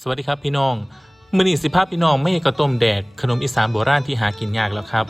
สวัสดีครับพี่น้องมื้อนี้สิพาพพี่น้องไม่ให้กระต้มแดกขนมอีสานโบราณที่หากินยากแล้วครับ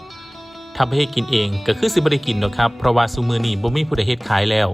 ทำให้กินเองก็คือสิบ่ได้กินหรอกครับเพราะว่าซุมื้อนี้บ่มีผู้ใดเฮ็ดขายแล้ว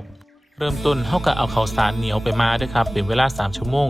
เริ่มต้นเฮาก็เอาข้าวสารเหนียวไปมาด้วยครับเป็นเวลา 3 ชั่วโมง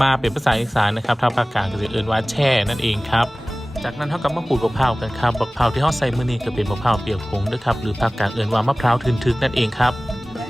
มาเป็นภาษาอีสานนะครับทาภาคกลางก็จะเอิ้นว่าแช่นั่นเองครับจากนั้นเฮาก็มาขูดมะพร้าวกันครับมะพร้าวที่เฮาใส่มื้อนี้ก็เป็นมะพร้าวเปียกผงเด้อครับหรือภาคกลางเอิ้นว่ามะพร้าวทึนทึกนั่นเองครับ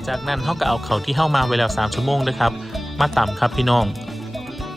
จากนั้นเฮาก็เอาข้าวที่เฮามาไว้แล้ว 3 ชั่วโมงเด้อครับมาตำครับพี่น้อง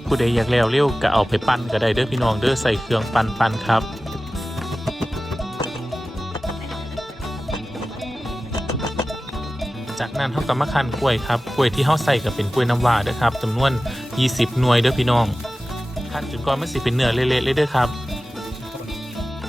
ผู้ใดอยากแล้วเร็วก็เอาไปปั้นก็ได้เด้อพี่น้องเด้อใส่เครื่องปั้นปั้นครับจากนั้นเฮาก็มาคั่นกล้วยครับกล้วยที่เฮาใส่ก็เป็นกล้วยน้ำว้าเด้อครับจำนวน 20 หน่วยเด้อพี่น้องคั่นจนกว่ามันสิเป็นเนื้อเละๆเลยเด้อครับ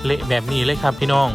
เละแบบนี้เลยครับพี่น้อง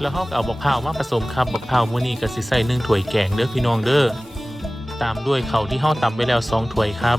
แล้วเฮาก็เอาบักพร้าวมาผสมครับบักพร้าวมื้อนี้ก็สิใส่หนึ่งถ้วยแกงเด้อพี่น้องเด้อ ตามด้วยเขาที่ห่อตำไปแล้วสองถ้วยครับ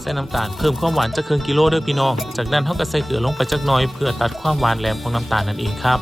ใส่น้ำตาลเพิ่มความหวานจากเครึ่องกิโลด้วยพี่น้อง จากนั้นเท่ากับใส่เกลือลงไปจักน้อยเพื่อตัดความหวานแหลมของน้ำตาลนั่นเองครับ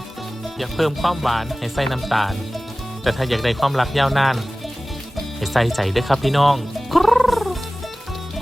อยากเพิ่มความหวานให้ใส่น้ำตาล แต่ถ้าอยากได้ความรักยาวนานให้ใส่ใจด้วยครับพี่น้อง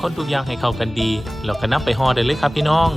คนทุกอย่างให้เข้ากันดี แล้วก็นับไปห่อได้เลยครับพี่น้อง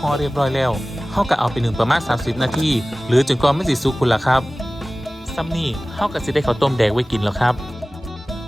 พอเรียบร้อยแล้วเขาก็เอาไปหนึ่งประมาณ 30 นาทีหรือจนกว่ามันสิสุกคุณล่ะครับซ้ำนี่เขาก็สิได้ข้าวต้มแดงไว้กินแล้วครับ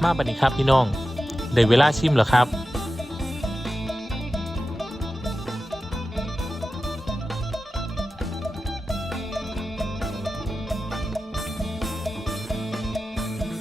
มาบัดนี้ครับพี่น้องได้เวลาชิมแล้วครับ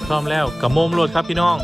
พร้อมแล้วกับโมมโรดครับพี่น้อง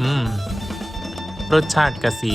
อืม รสชาติกะสิ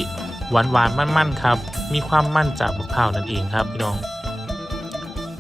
หวานหวานๆมั่นๆครับ มีความมั่นจากมะพร้าวนั่นเองครับพี่น้อง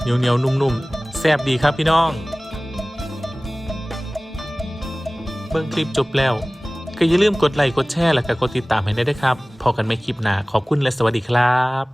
เหนียวเหนียวๆนุ่มๆแซ่บดีครับพี่น้อง เบื้องคลิปจบแล้วก็อย่าลืมกดไลค์กดแชร์และก็กดติดตามให้ได้ด้วยครับพอกันไม่คลิปหน้าขอบคุณและสวัสดีครับ